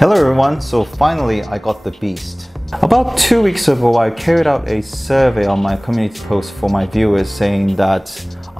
Hello everyone, so finally I got the beast. About two weeks ago I carried out a survey on my community post for my viewers saying that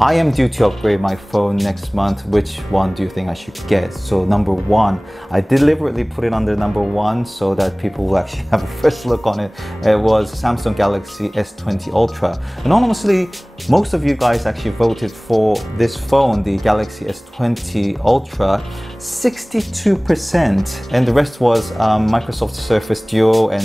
I am due to upgrade my phone next month. Which one do you think I should get? So number one, I deliberately put it under number one so that people will actually have a first look on it. It was Samsung Galaxy S20 Ultra. Anonymously, most of you guys actually voted for this phone, the Galaxy S20 Ultra, 62%, and the rest was um, Microsoft Surface Duo and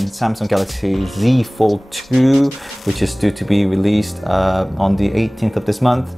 Samsung Galaxy Z Fold 2, which is due to be released uh, on the 18th of this month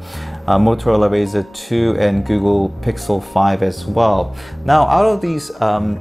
uh, Motorola Razr 2 and Google Pixel 5 as well. Now out of these um,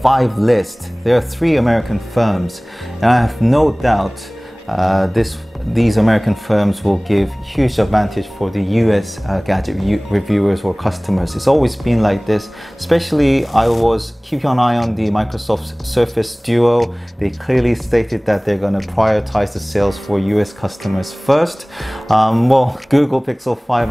five lists, there are three American firms and I have no doubt uh, this these American firms will give huge advantage for the US uh, gadget reviewers or customers. It's always been like this, especially I was keeping an eye on the Microsoft Surface Duo. They clearly stated that they're going to prioritize the sales for US customers first. Um, well, Google Pixel 5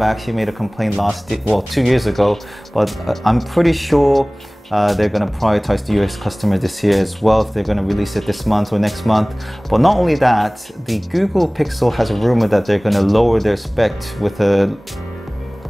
actually made a complaint last, well, two years ago, but uh, I'm pretty sure uh, they're going to prioritize the US customer this year as well if they're going to release it this month or next month. But not only that, the Google Pixel has a rumor that they're going to lower their spec with a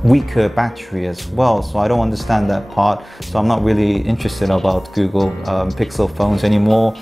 weaker battery as well. So I don't understand that part. So I'm not really interested about Google um, Pixel phones anymore.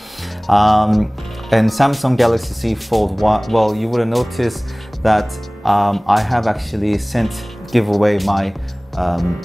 Um, and Samsung Galaxy Z Fold well you would have noticed that um, I have actually sent giveaway my um,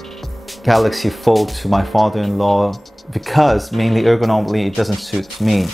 Galaxy Fold to my father-in-law because mainly ergonomically it doesn't suit me.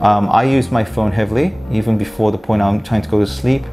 Um, I use my phone heavily even before the point I'm trying to go to sleep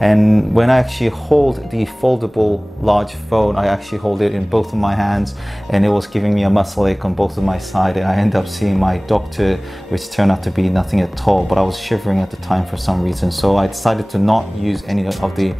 and when I actually hold the foldable large phone I actually hold it in both of my hands and it was giving me a muscle ache on both of my side and I end up seeing my doctor which turned out to be nothing at all but I was shivering at the time for some reason so I decided to not use any of the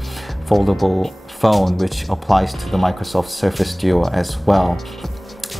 foldable phone which applies to the Microsoft Surface Duo as well.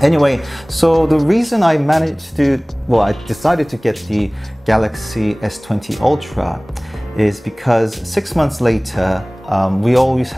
Anyway, so the reason I managed to, well, I decided to get the Galaxy S20 Ultra is because six months later, um, we always,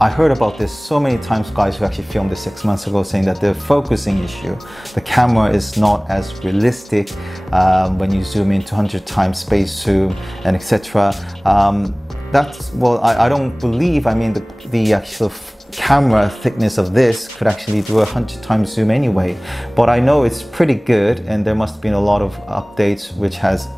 I heard about this so many times, guys who actually filmed this six months ago saying that the focusing issue, the camera is not as realistic um, when you zoom in 200 times space zoom and etc. Um, that's, well, I, I don't believe, I mean, the, the actual camera thickness of this could actually do a hundred times zoom anyway. But I know it's pretty good and there must have been a lot of updates which has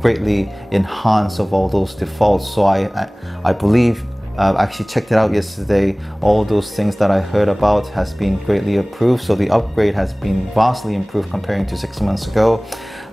greatly enhanced of all those defaults. So I I, I believe uh, I actually checked it out yesterday. All those things that I heard about has been greatly improved so the upgrade has been vastly improved comparing to six months ago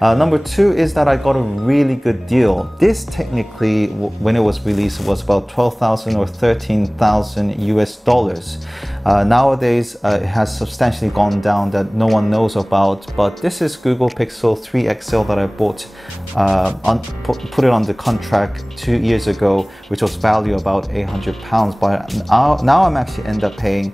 uh, number two is that I got a really good deal. This technically, when it was released, was about 12,000 or 13,000 US dollars. Uh, nowadays, uh, it has substantially gone down that no one knows about, but this is Google Pixel 3 XL that I bought, uh, on, put, it on the contract two years ago, which was value about 800 pounds. But now, now I'm actually end up paying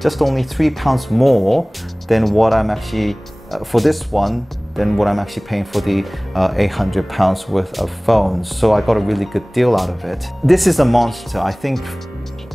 just only three pounds more than what I'm actually, uh, for this one, than what I'm actually paying for the uh, 800 pounds worth of phones. So I got a really good deal out of it. This is a monster. I think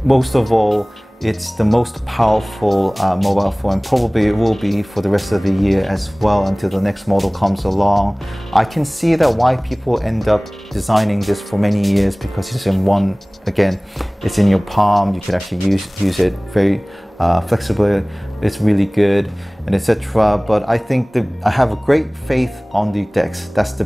most of all, it's the most powerful uh, mobile phone probably it will be for the rest of the year as well until the next model comes along. I can see that why people end up designing this for many years because it's in one, again, it's in your palm, you can actually use, use it very uh, flexible, it's really good and etc. But I think that I have a great faith on the DeX. That's the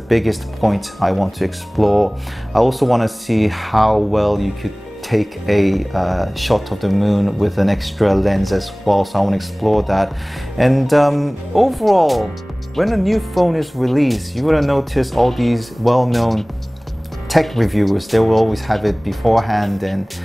biggest point I want to explore. I also want to see how well you could take a uh, shot of the moon with an extra lens as well. So I want to explore that. And um, overall, when a new phone is released, you will notice all these well-known tech reviewers, they will always have it beforehand and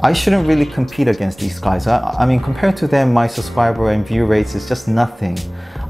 I shouldn't really compete against these guys. I, I, mean, compared to them, my subscriber and view rates is just nothing.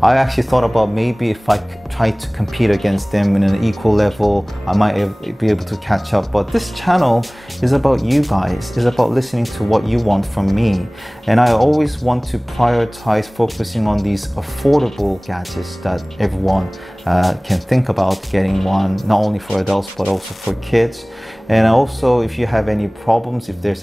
I actually thought about maybe if I tried to compete against them in an equal level, I might be able to catch up. But this channel is about you guys. It's about listening to what you want from me. And I always want to prioritize focusing on these affordable gadgets that everyone uh, can think about getting one, not only for adults, but also for kids. And also, if you have any problems, if there's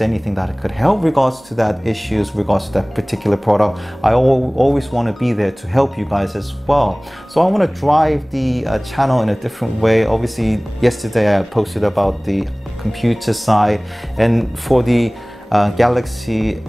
anything that could help regards to that issues, regards to that particular product, I always want to be there to help you guys as well. So I want to drive the uh, channel in a different way. Obviously, yesterday I posted about the computer side and for the uh, Galaxy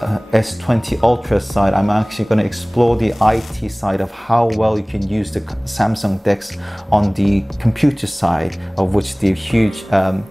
uh, S20 Ultra side, I'm actually going to explore the IT side of how well you can use the Samsung DeX on the computer side, of which the huge um,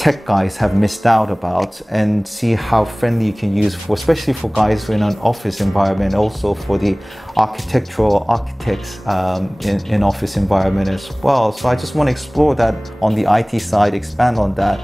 tech guys have missed out about and see how friendly you can use for especially for guys in an office environment also for the architectural architects um, in, in office environment as well. So I just want to explore that on the IT side expand on that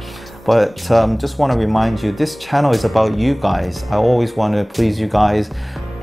but um, just want to remind you this channel is about you guys. I always want to please you guys.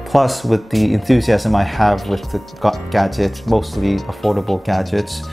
Plus with the enthusiasm I have with the gadgets mostly affordable gadgets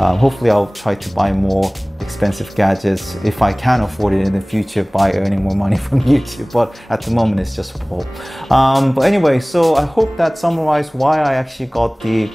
um, hopefully I'll try to buy more expensive gadgets. If I can afford it in the future by earning more money from YouTube but at the moment it's just full. Um, but anyway so I hope that summarized why I actually got the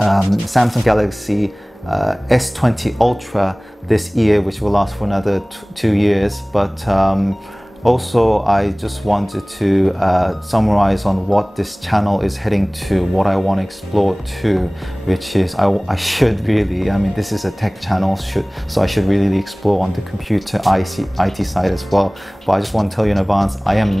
um, Samsung Galaxy uh, S20 Ultra this year which will last for another two years but um, also, I just wanted to uh, summarize on what this channel is heading to, what I want to explore to, which is I, I should really, I mean, this is a tech channel, should, so I should really explore on the computer IT, IT side as well. But I just want to tell you in advance, I am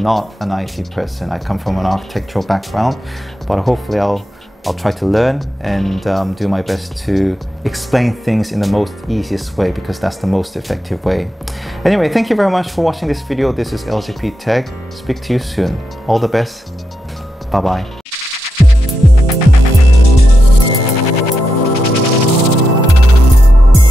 not an IT person. I come from an architectural background, but hopefully I'll I'll try to learn and um, do my best to explain things in the most easiest way because that's the most effective way. Anyway, thank you very much for watching this video. This is LJP Tech. Speak to you soon. All the best. Bye bye.